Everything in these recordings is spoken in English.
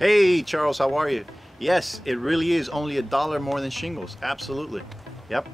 Hey, Charles, how are you? Yes, it really is only a dollar more than shingles. Absolutely. Yep.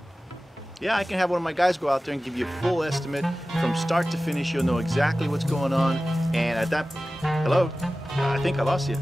Yeah, I can have one of my guys go out there and give you a full estimate from start to finish. You'll know exactly what's going on. And at that, hello? I think I lost you.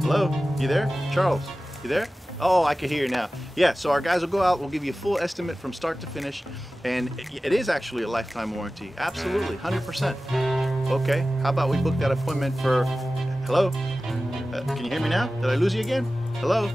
Hello? You there? Charles, you there? Oh, I can hear you now. Yeah, so our guys will go out, we'll give you a full estimate from start to finish, and it is actually a lifetime warranty. Absolutely, 100%. Okay, how about we book that appointment for, hello? Uh, can you hear me now? Did I lose you again? Hello?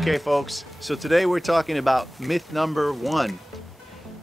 Okay, folks, so today we're talking about myth number one.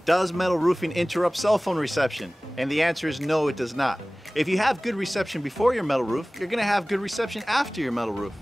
Does metal roofing interrupt cell phone reception? And the answer is no, it does not. If you have good reception before your metal roof, you're gonna have good reception after your metal roof.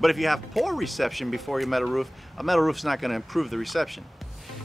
But if you have poor reception before your metal roof, a metal roof is not going to improve the reception.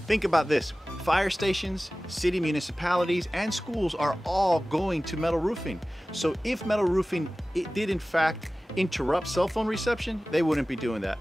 Think about this. Fire stations, city municipalities, and schools are all going to metal roofing. So if metal roofing it did in fact interrupt cell phone reception, they wouldn't be doing that.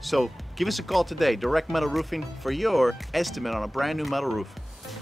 So give us a call today, Direct Metal Roofing, for your estimate on a brand new metal roof.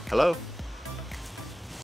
Hello?